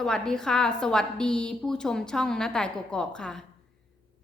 สวัสดีค่ะ สวัสดีผู้ชมช่องหน้าตายกกอกค่ะ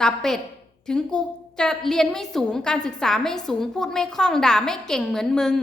ตาเป็ดถึงกูจะเรียนไม่สูงการศึกษาไม่สูงพูดไม่คล่องด่าไม่เก่งเหมือนมึง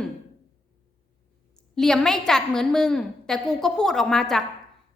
เหลี่ยมไม่จัดเหมือนมึง แต่กูก็พูดออกมาจาก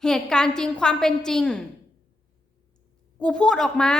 เหตุการณ์จริงความเป็นจริง กูพูดออกมา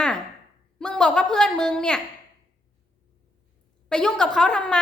มึงบอกว่าเพื่อนมึงเนี่ย ไปยุ่งกับเขาทำไม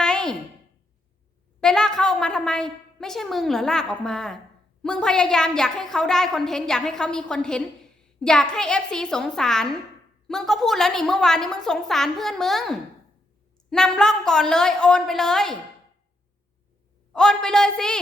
ไปลากเขาออกมาทำไม ไม่ใช่มึงเหรอลากออกมา มึงพยายามอยากให้เขาได้คอนเทนต์อยากให้เขามีคอนเทนต์อยากให้เอฟซีสงสาร มึงก็พูดแล้วนี่เมื่อวานนี้มึงสงสารเพื่อนมึงนำร่องก่อนเลยโอนไปเลย โอนไปเลยสิ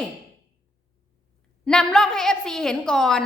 นำร่องให้เอฟซีเห็นก่อน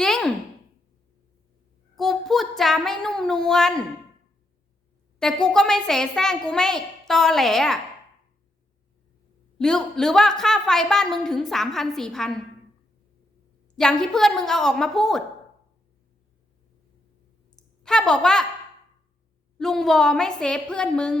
จริง กูพูดจาไม่นุ่มนวลแต่กูก็ไม่เสแสร้งกูไม่ตอแหลอะ หรือหรือว่าค่าไฟบ้านมึงถึงสามพันสี่พันอย่างที่เพื่อนมึงเอาออกมาพูด ถ้าบอกว่า ลุงวอไม่เซฟเพื่อนมึง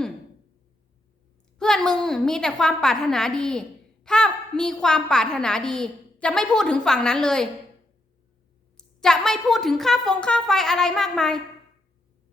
เพื่อนมึงมีแต่ความปรารถนาดี ถ้ามีความปรารถนาดี จะไม่พูดถึงฝั่งนั้นเลย จะไม่พูดถึงค่าฟงค่าไฟอะไรมากมาย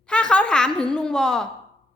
ถ้าเขาถามถึงลุงวอ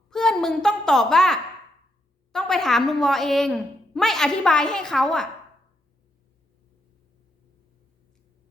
เพื่อนมึงต้องตอบว่า ต้องไปถามลุงวอเอง ไม่อธิบายให้เขาอะ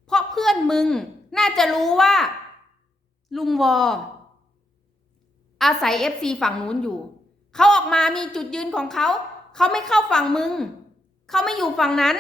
เพราะเพื่อนมึงน่าจะรู้ว่า ลุงวอ อาศัยเอฟซีฝั่งนู้นอยู่ เขาออกมามีจุดยืนของเขา เขาไม่เข้าฝั่งมึง เขาไม่อยู่ฝั่งนั้น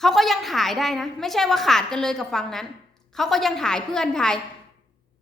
เขาก็ยังถ่ายได้นะ ไม่ใช่ว่าขาดกันเลยกับฝั่งนั้น เขาก็ยังถ่ายเพื่อนถ่าย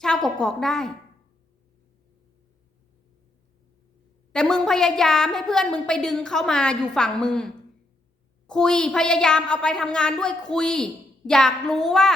ชาวกกอกได้ แต่มึงพยายามให้เพื่อนมึงไปดึงเขามาอยู่ฝั่งมึง คุยพยายามเอาไปทำงานด้วยคุย อยากรู้ว่า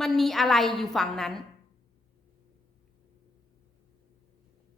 มันมีอะไรอยู่ฝั่งนั้น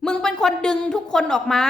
มึงเป็นคนดึงทุกคนออกมา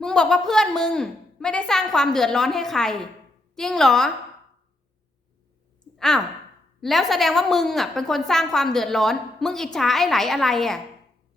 มึงบอกว่าเพื่อนมึงไม่ได้สร้างความเดือดร้อนให้ใคร จริงเหรอ อ้าว แล้วแสดงว่ามึงอะเป็นคนสร้างความเดือดร้อน มึงอิจฉาไอ้ไหลอะไรอะ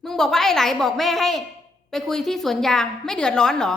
มึงบอกว่าไอ้ไหลบอกแม่ให้ ไปคุยที่สวนยางไม่เดือดร้อนหรอ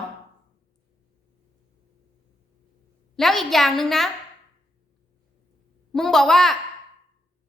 แล้วอีกอย่างหนึ่งนะ มึงบอกว่า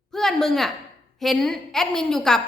เพื่อนมึงอะเห็นแอดมินอยู่กับ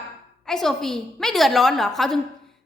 ไอ้โซฟี ไม่เดือดร้อนเหรอเขาจึง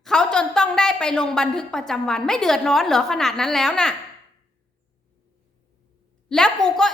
เขาจนต้องได้ไปลงบันทึกประจำวัน ไม่เดือดร้อนเหรอขนาดนั้นแล้วน่ะ แล้วกูก็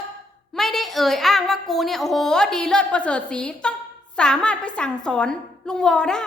ไม่ได้เอ่ยอ้างว่ากูเนี่ยโอ้โห ดีเลิศประเสริฐสีต้องสามารถไปสั่งสอนลุงวอได้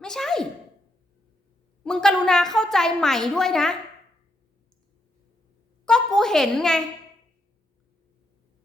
ไม่ใช่ มึงกรุณาเข้าใจใหม่ด้วยนะ ก็กูเห็นไง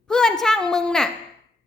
เพื่อนช่างมึงน่ะ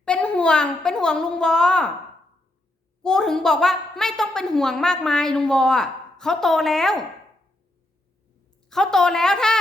เป็นห่วงเป็นห่วงลุงวอกูถึงบอกว่าไม่ต้องเป็นห่วงมากมายลุงวอเขาโตแล้วเขาโตแล้วถ้า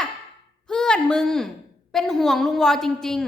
เพื่อนมึงเป็นห่วงลุงวอจริง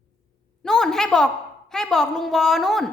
ๆนู่นให้บอกให้บอกลุงวอนู่น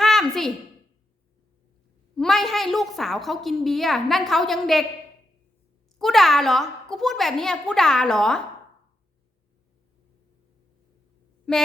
ห้ามสิ ไม่ให้ลูกสาวเขากินเบียร์นั่นเขายังเด็ก กูด่าเหรอ กูพูดแบบนี้กูด่าเหรอแหม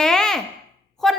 คน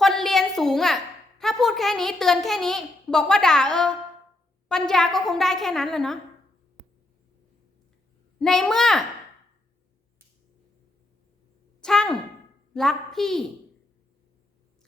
คนเรียนสูงอะ่ะ ถ้าพูดแค่นี้เตือนแค่นี้ บอกว่าด่าเออ ปัญญาก็คงได้แค่นั้นแหละเนาะในเมื่อ ช่างรักพี่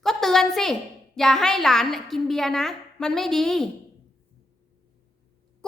ก็เตือนสิ อย่าให้หลานกินเบียร์นะ มันไม่ดี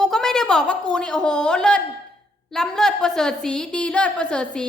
กูก็ไม่ได้บอกว่ากูนี่โอ้โหเลิศล้ำเลิศประเสริฐสีดีเลิศประเสริฐสี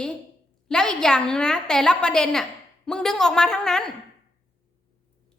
แล้วอีกอย่างนึงนะ แต่ละประเด็นน่ะ มึงดึงออกมาทั้งนั้น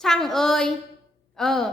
ช่างเอ่ยเออ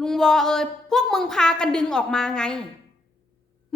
ลุงวอเอ่ยพวกมึงพากันดึงออกมาไง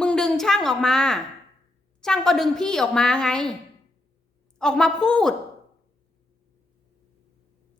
มึงดึงช่างออกมา ช่างก็ดึงพี่ออกมาไง ออกมาพูด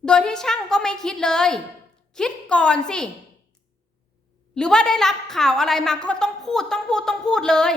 โดยที่ช่างก็ไม่คิดเลย คิดก่อนสิ หรือว่าได้รับข่าวอะไรมาก็ต้องพูดต้องพูดต้องพูดเลย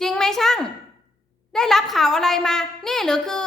จริงไหมช่าง ได้รับข่าวอะไรมา นี่หรือคือ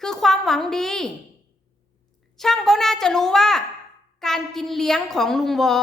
คือความหวังดี ช่างก็น่าจะรู้ว่า การกินเลี้ยงของลุงวอ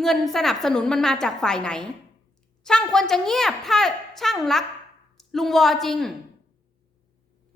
เงินสนับสนุนมันมาจากฝ่ายไหน ช่างควรจะเงียบถ้าช่างรัก ลุงวอจริง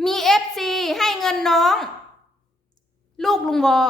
มีเอฟซีให้เงินน้อง ลูกลุงวอ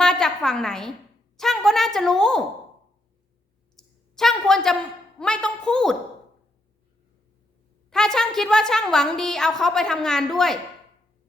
มาจากฝั่งไหน ช่างก็น่าจะรู้ ช่างควรจะไม่ต้องพูด ถ้าช่างคิดว่าช่างหวังดีเอาเขาไปทำงานด้วย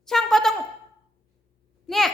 ช่างก็ต้อง เนี่ย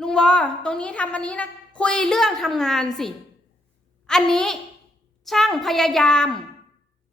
ลุงวอตรงนี้ทำอันนี้นะ คุยเรื่องทำงานสิ อันนี้ช่างพยายาม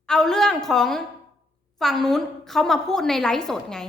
เอาเรื่องของฝั่งนู้นเขามาพูดในไลฟ์สดไง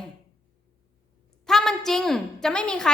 ถ้ามันจริงจะไม่มีใคร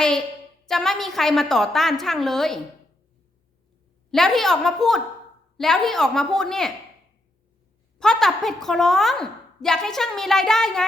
จะไม่มีใครมาต่อต้านช่างเลย แล้วที่ออกมาพูด แล้วที่ออกมาพูดเนี่ยเพราะตับเป็ดขอร้อง อยากให้ช่างมีรายได้ไง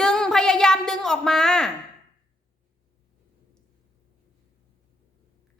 ดึงพยายามดึงออกมา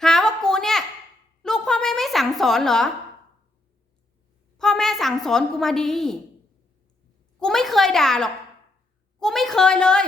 หาว่ากูเนี่ย ลูกพ่อแม่ไม่สั่งสอนเหรอ พ่อแม่สั่งสอนกูมาดี กูไม่เคยด่าหรอก เคยเลย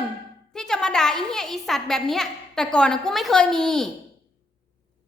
ที่จะมาด่าอีเหี้ยอีสัตว์แบบเนี้ย แต่ก่อนนะกูไม่เคยมี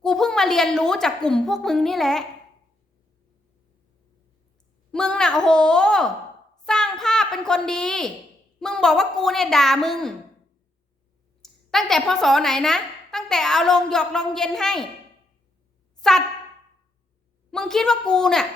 กูเพิ่งมาเรียนรู้จากกลุ่มพวกมึงนี่แหละ มึงน่ะโอ้โห สร้างภาพเป็นคนดี มึงบอกว่ากูเนี่ยด่ามึง ตั้งแต่พศไหนนะ ตั้งแต่เอาลงหยอกลงเย็นให้ สัตว์ มึงคิดว่ากูเนี่ย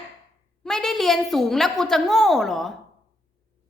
ไม่ได้เรียนสูงแล้วกูจะโง่เหรอ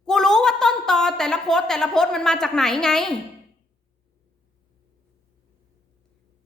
กูรู้ว่าต้นตอแต่ละโพสแต่ละโพสมันมาจากไหนไง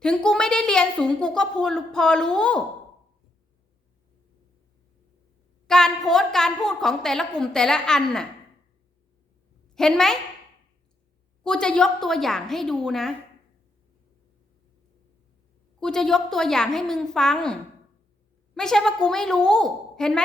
ถึงกูไม่ได้เรียนสูงกูก็พอพอรู้ การโพสการพูดของแต่ละกลุ่มแต่ละอันน่ะ เห็นไหม กูจะยกตัวอย่างให้ดูนะ กูจะยกตัวอย่างให้มึงฟัง ไม่ใช่ว่ากูไม่รู้ เห็นไหม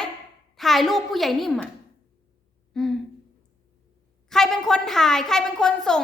ถ่ายรูปผู้ใหญ่นิ่มอะ อืม ใครเป็นคนถ่ายใครเป็นคนส่ง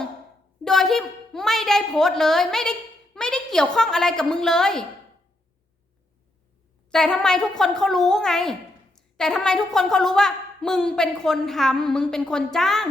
โดยที่ไม่ได้โพสต์เลย ไม่ได้ไม่ได้เกี่ยวข้องอะไรกับมึงเลย แต่ทำไมทุกคนเขารู้ไง แต่ทำไมทุกคนเขารู้ว่า มึงเป็นคนทำมึงเป็นคนจ้าง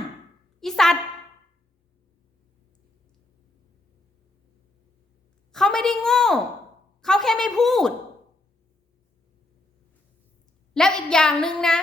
อีสัตว์เขาไม่ได้โง่เขาแค่ไม่พูด แล้วอีกอย่างหนึ่งนะ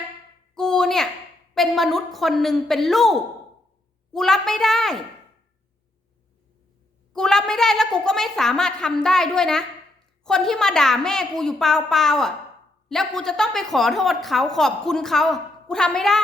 กูเนี่ยเป็นมนุษย์คนหนึ่งเป็นลูก กูรับไม่ได้ กูรับไม่ได้แล้วกูก็ไม่สามารถทำได้ด้วยนะ คนที่มาด่าแม่กูอยู่เปล่าๆอะ แล้วกูจะต้องไปขอโทษเขาขอบคุณเขา กูทำไม่ได้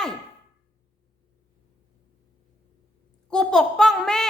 กูปกป้องแม่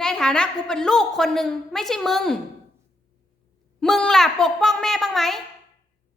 ในฐานะกูเป็นลูกคนหนึ่งไม่ใช่มึง มึงล่ะปกป้องแม่บ้างไหม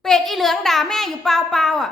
เป็ดอีเหลืองด่าแม่อยู่เปล่าๆอะ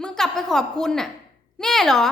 มึงกลับไปขอบคุณน่ะ แน่เหรอ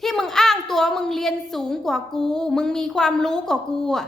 ที่มึงอ้างตัวมึงเรียนสูงกว่ากู มึงมีความรู้กว่ากูอะ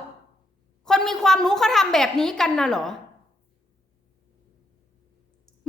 คนมีความรู้เขาทำแบบนี้กันนะเหรอ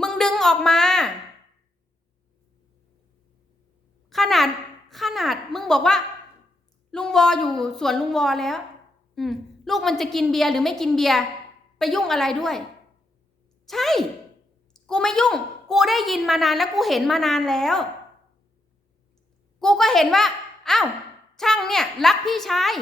มึงดึงออกมา ขนาดขนาดมึงบอกว่า ลุงวออยู่สวนลุงวอแล้ว อืม ลูกมันจะกินเบียร์หรือไม่กินเบียร์ไปยุ่งอะไรด้วย ใช่ กูไม่ยุ่ง กูได้ยินมานานแล้วกูเห็นมานานแล้ว เห็นว่าอ้าวช่างเนี่ยรักพี่ชาย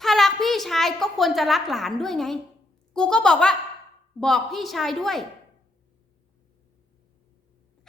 ถ้ารักพี่ชายก็ควรจะรักหลานด้วยไง กูก็บอกว่า บอกพี่ชายด้วย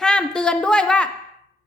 ห้ามเตือนด้วยว่า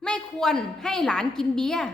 ไม่ควรให้หลานกินเบียร์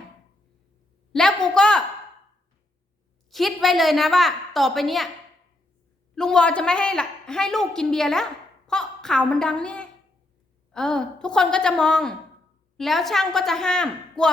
แล้วกูก็ คิดไว้เลยนะว่า ต่อไปเนี้ยลุงวอจะไม่ให้ละให้ลูกกินเบียร์แล้ว เพราะข่าวมันดังเนี่ย เออ ทุกคนก็จะมอง แล้วช่างก็จะห้าม กลัว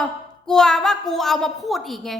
กลัวว่ากูเอามาพูดอีกไง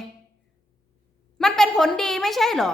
มันเป็นผลดีไม่ใช่เหรอ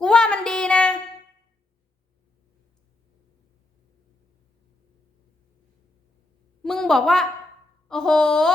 กูว่ามันดีนะ มึงบอกว่า โอ้โห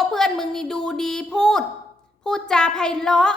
เพื่อนมึงนี่ดูดีพูด พูดจาไพเราะ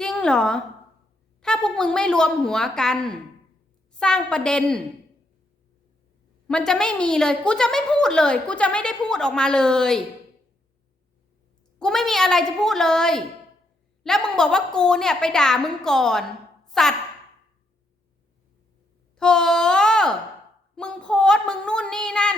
จริงเหรอ ถ้าพวกมึงไม่รวมหัวกัน สร้างประเด็น มันจะไม่มีเลย กูจะไม่พูดเลย กูจะไม่ได้พูดออกมาเลย กูไม่มีอะไรจะพูดเลย แล้วมึงบอกว่ากูเนี่ยไปด่ามึงก่อน สัตว์โถมึงโพสมึงนู่นนี่นั่น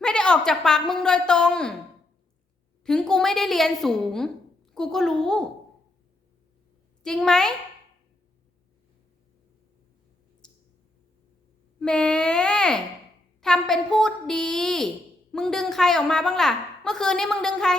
ไม่ได้ออกจากปากมึงโดยตรง ถึงกูไม่ได้เรียนสูง กูก็รู้ จริงไหมแม่ ทำเป็นพูดดี มึงดึงใครออกมาบ้างล่ะ เมื่อคืนนี้มึงดึงใคร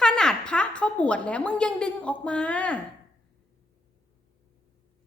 ขนาดพระเขาบวชแล้ว มึงยังดึงออกมา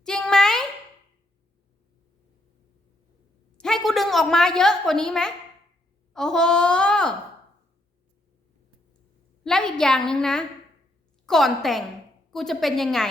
จริงไหม ให้กูดึงออกมาเยอะกว่านี้ไหม โอ้โห แล้วอีกอย่างหนึ่งนะ ก่อนแต่งกูจะเป็นยังไง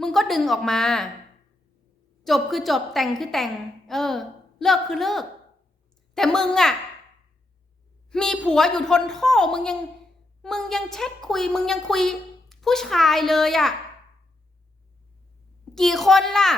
มึงก็ดึงออกมา จบคือจบแต่งคือแต่ง เออ เลิกคือเลิก แต่มึงอะมีผัวอยู่ทนโทษมึงยัง มึงยังแชทคุย มึงยังคุย ผู้ชายเลยอะกี่คนล่ะ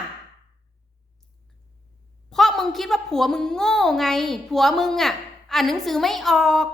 เพราะมึงคิดว่าผัวมึงโง่ไง ผัวมึงอะอ่านหนังสือไม่ออก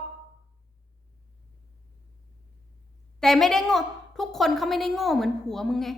แต่ไม่ได้โง่ทุกคนเขาไม่ได้โง่เหมือนผัวมึงไง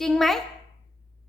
จริงไหม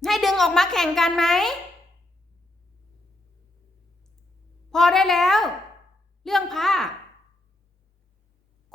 ให้ดึงออกมาแข่งกันไหม พอได้แล้ว เรื่องผ้า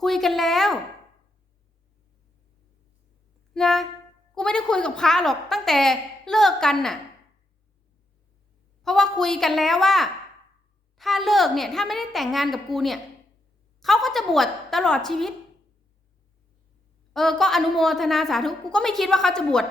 คุยกันแล้ว นะ กูไม่ได้คุยกับพระหรอกตั้งแต่เลิกกันน่ะ เพราะว่าคุยกันแล้วว่า ถ้าเลิกเนี่ย ถ้าไม่ได้แต่งงานกับกูเนี่ยเขาก็จะบวชตลอดชีวิต เออ ก็อนุโมทนาสาธุกูก็ไม่คิดว่าเขาจะบวช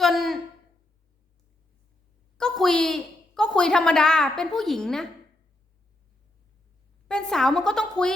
จน ก็คุยก็คุยธรรมดาเป็นผู้หญิงนะาวมันก็ต้องคุย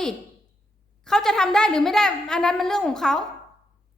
เขาจะทำได้หรือไม่ได้ อันนั้นมันเรื่องของเขา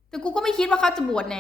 แต่กูก็ไม่คิดว่าเขาจะบวชไง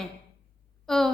เออ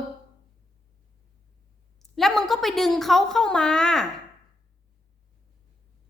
แล้วมึงก็ไปดึงเขาเข้ามา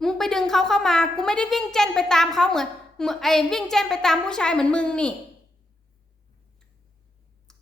มึงไปดึงเขาเข้ามา กูไม่ได้วิ่งเจ้นไปตามเขาเหมือนเหมือนไอ้วิ่งเจ้นไปตามผู้ชายเหมือนมึงนี่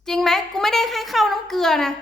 จริงไหมกูไม่ได้ให้เข้าน้ำเกลือนะ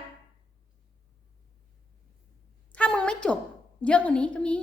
ถ้ามึงไม่จบ เยอะกว่านี้ก็มี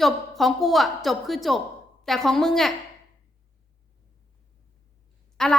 จบของกูอะจบคือจบ แต่ของมึงอะอะไร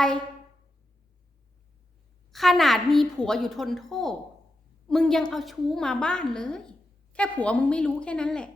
ขนาดมีผัวอยู่ทนโทษ มึงยังเอาชู้มาบ้านเลย แค่ผัวมึงไม่รู้แค่นั้นแหละ